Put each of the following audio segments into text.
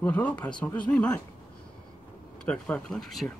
Well, hello, pipe smokers. Me, Mike. Tobacco Pipe Collectors here.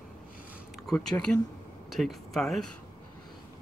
Quick check-in. Take five.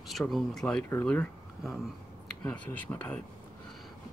Struggling with light earlier. Um, and I finished my pipe.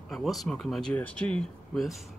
I was smoking my JSG with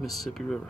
Mississippi River.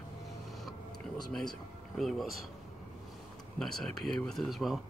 It was amazing. It really was. Nice IPA with it as well.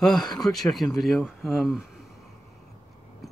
Uh, quick check-in video. Um,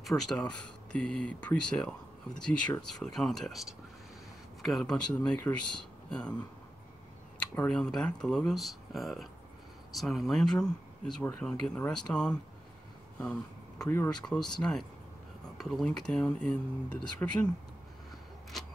first off, the pre-sale of the t-shirts for the contest. I've got a bunch of the makers um, already on the back, the logos. Uh, Simon Landrum is working on getting the rest on. Um, pre-orders closed tonight. I'll put a link down in the description.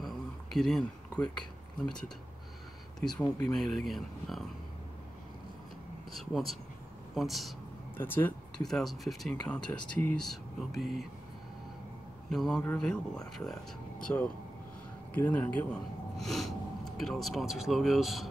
Um, get in quick, limited. These won't be made again. Um, so once, once that's it. 2015 contest tees will be no longer available after that. So get in there and get one. Get all the sponsors' logos.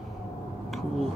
Cool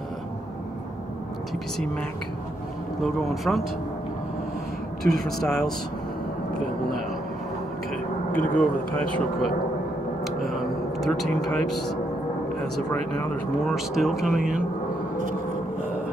uh, TPC Mac logo on front. Two different styles available now. Okay, I'm gonna go over the pipes real quick. Um, 13 pipes as of right now. There's more still coming in. Uh,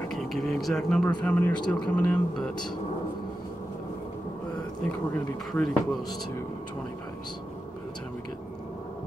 I can't give you an exact number of how many are still coming in, but I think we're going to be pretty close to 20 pipes time we get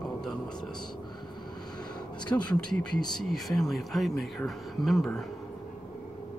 all done with this. This comes from TPC Family of Pipe Maker member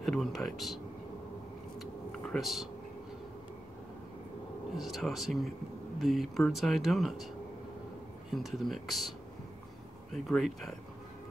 Edwin Pipes. Chris is tossing the bird's eye donut into the mix. A great pipe.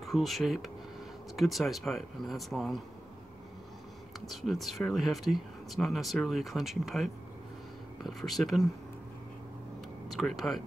Cool shape. It's a good sized pipe. I mean, that's long. It's, it's fairly hefty. It's not necessarily a clenching pipe, but for sipping, it's a great pipe.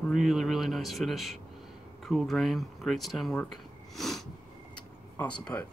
Really, really nice finish. Cool grain. Great stem work. Awesome pipe.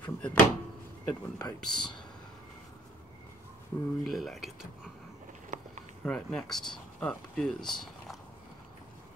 From Edwin, Edwin Pipes. Really like it. Alright, next up is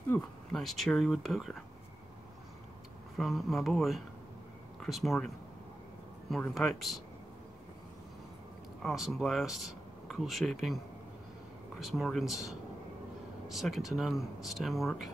Ooh, nice cherry wood poker from my boy Chris Morgan. Morgan Pipes. Awesome blast, cool shaping. Chris Morgan's second to none stem work.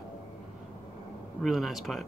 Really nice pipe.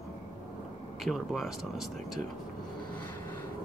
Killer blast on this thing too.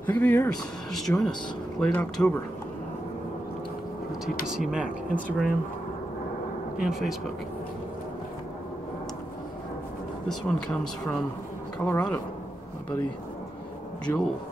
That could be yours. Just join us. Late October. For the TPC Mac. Instagram and Facebook. This one comes from Colorado. My buddy Joel.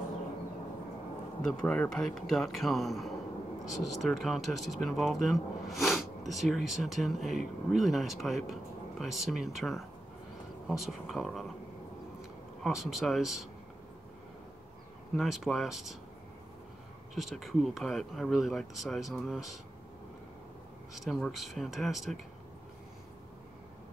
TheBriarPipe.com. This is his third contest he's been involved in. This year he sent in a really nice pipe by Simeon Turner, also from Colorado. Awesome size, nice blast, just a cool pipe. I really like the size on this. Stem works fantastic.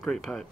Great pipe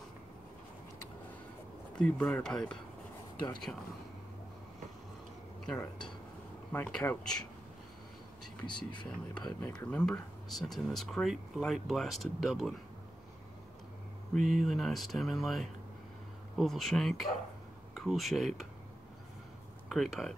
thebriarpipe.com. Alright, my Couch, TPC Family Pipe Maker member, sent in this great light blasted Dublin. Really nice stem inlay, oval shank, cool shape, great pipe.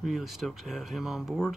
Really stoked to have him on board.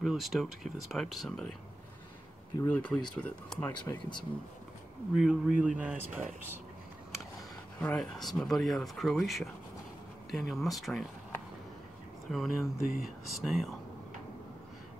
Really stoked to give this pipe to somebody. Be really pleased with it. Mike's making some real, really nice pipes. All right, this is my buddy out of Croatia, Daniel Mustrant, throwing in the snail.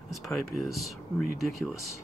This pipe is ridiculous.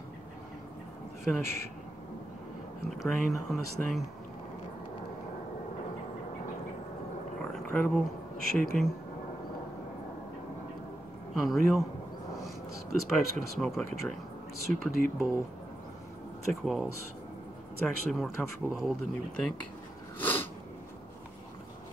The finish and the grain on this thing are incredible. Shaping, unreal. This pipe's gonna smoke like a dream. Super deep bowl, thick walls, it's actually more comfortable to hold than you would think.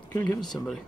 Gonna give it to somebody.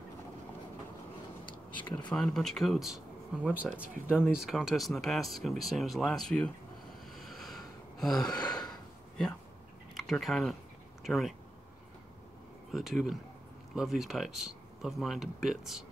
Just gotta find a bunch of codes on websites. If you've done these contests in the past, it's gonna be the same as the last few. Uh, yeah, Dirk Heinemann, Germany, with a tubing. Love these pipes. Love mine to bits.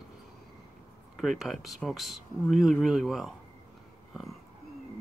Great pipe. Smokes really, really well. Um,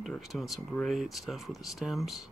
Dirk's doing some great stuff with the stems.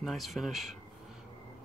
Nice finish.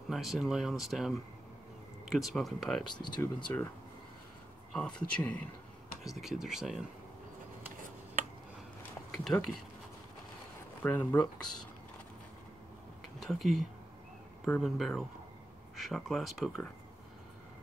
Nice inlay on the stem. Good smoking pipes. These tubings are off the chain, as the kids are saying. Kentucky. Brandon Brooks. Kentucky Bourbon Barrel Shot Glass Poker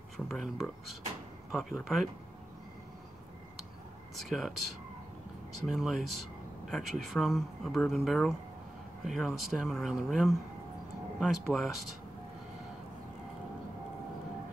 from Brandon Brooks. Popular pipe. It's got some inlays actually from a bourbon barrel right here on the stem and around the rim. Nice blast.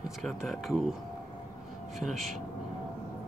It's got that cool finish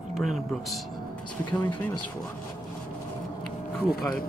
that Brandon Brooks is becoming famous for. Cool pipe.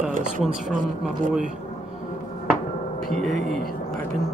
Uh, this one's from my boy PAE, piping,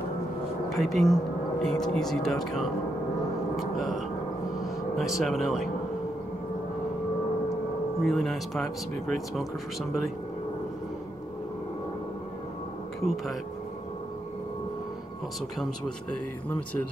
piping8easy.com. Uh, nice Savinelli. Really nice pipe. This would be a great smoker for somebody. Cool pipe. Also comes with a limited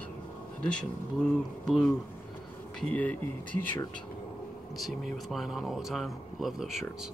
edition blue blue PAE t-shirt. See me with mine on all the time. Love those shirts.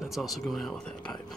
That's also going out with that pipe.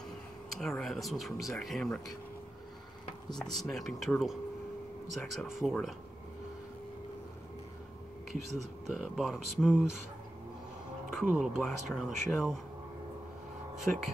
Alright, this one's from Zach Hamrick. This is the snapping turtle. Zach's out of Florida. Keeps the, the bottom smooth. Cool little blaster around the shell. Thick,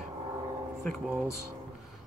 thick walls.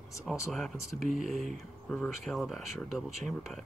This also happens to be a reverse calabash or a double chamber pipe.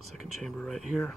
Second chamber right here.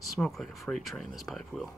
Smoke like a freight train, this pipe will.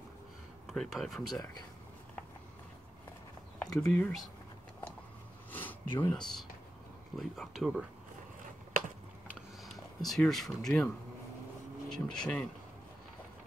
Great pipe from Zach. Could be yours. Join us late October. This here's from Jim. Jim DeShane,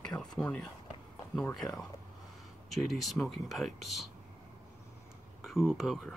California, NorCal. JD Smoking Pipes. Cool poker.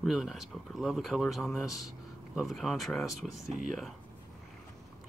Really nice poker. Love the colors on this. Love the contrast with the uh,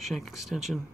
shank extension.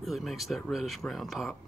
Really makes that reddish brown pop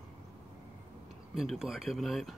into black ebonite.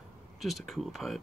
Just a cool pipe.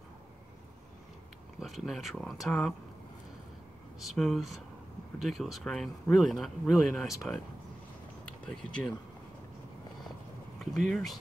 Left it natural on top. Smooth, ridiculous grain. Really, not really a nice pipe. Thank you, Jim. Could be yours.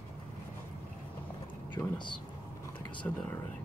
Join us. I think I said that already.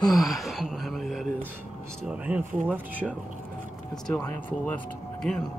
I don't know how many that is. I Still have a handful left to show. And still a handful left again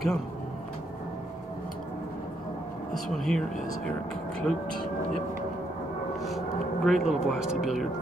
come. This one here is Eric Clote. Yep. Great little blasted billiard.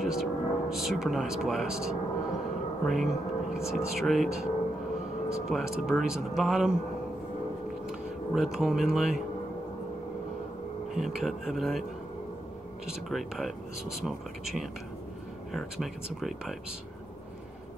Just a super nice blast. Ring, you can see the straight. Some blasted birdies on the bottom. Red palm inlay. Hand cut ebonite. Just a great pipe. This will smoke like a champ. Eric's making some great pipes.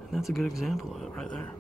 And that's a good example of it right there.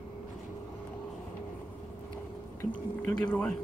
Gonna, gonna give it away.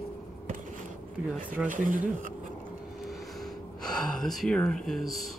Figure that's the right thing to do. This here is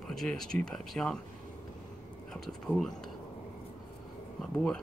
by JSG Pipes, Jan, out of Poland. My boy.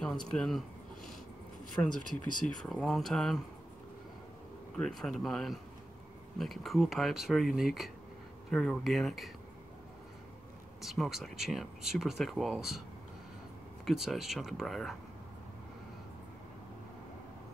Jan's been friends of TPC for a long time. Great friend of mine. Making cool pipes, very unique, very organic. Smokes like a champ. Super thick walls. Good sized chunk of briar.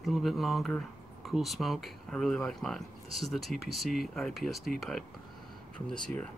A little bit longer, cool smoke. I really like mine. This is the TPC IPSD pipe from this year.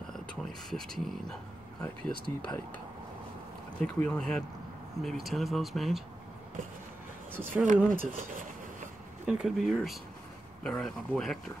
Uh, 2015 IPSD pipe. I think we only had maybe 10 of those made. So it's fairly limited. And it could be yours. Alright, my boy Hector.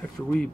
Hector Weeb.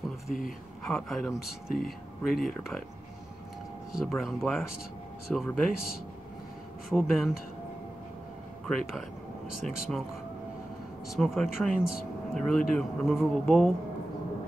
One of the hot items, the radiator pipe. This is a brown blast, silver base, full bend, great pipe. These things smoke smoke like trains. They really do. Removable bowl,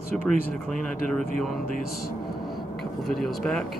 super easy to clean. I did a review on these a couple videos back.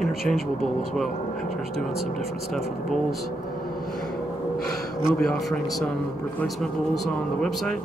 Interchangeable bowl as well. Hector's doing some different stuff with the bowls. We'll be offering some replacement bowls on the website.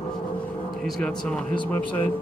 He's got some on his website.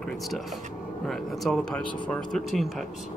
Great stuff. All right, that's all the pipes so far. 13 pipes.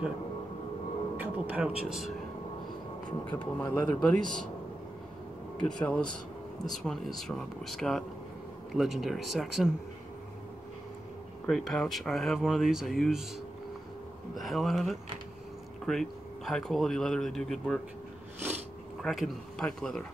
Got a couple pouches from a couple of my leather buddies. Good fellas. This one is from my boy Scott, legendary Saxon. Great pouch. I have one of these. I use the hell out of it. Great high quality leather. They do good work. Kraken pipe leather.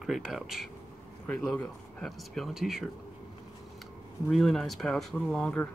Great pouch. Great logo. Happens to be on a t-shirt. Really nice pouch, a little longer.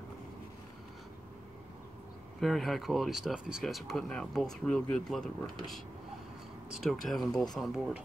Very high quality stuff these guys are putting out. Both real good leather workers. Stoked to have them both on board.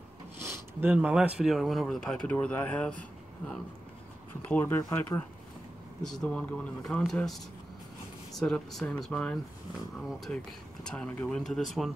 Then my last video, I went over the Pipador that I have um, from Polar Bear Piper. This is the one going in the contest. Set up the same as mine. Um, I won't take the time to go into this one.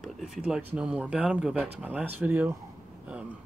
But if you'd like to know more about them, go back to my last video. Um,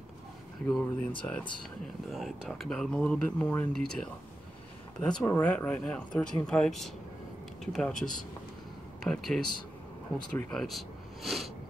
I go over the insides and I talk about them a little bit more in detail. But that's where we're at right now. 13 pipes, two pouches, pipe case, holds three pipes.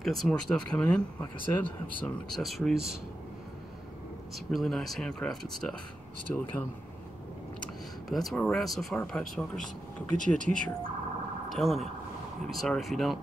Got some more stuff coming in, like I said. Have some accessories, some really nice handcrafted stuff still to come. But that's where we're at so far, pipe smokers. Go get you a t-shirt. telling you. You'll be sorry if you don't.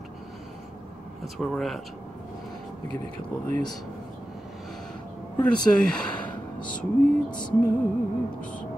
That's where we're at. I'll give you a couple of these. We're gonna say, sweet smokes.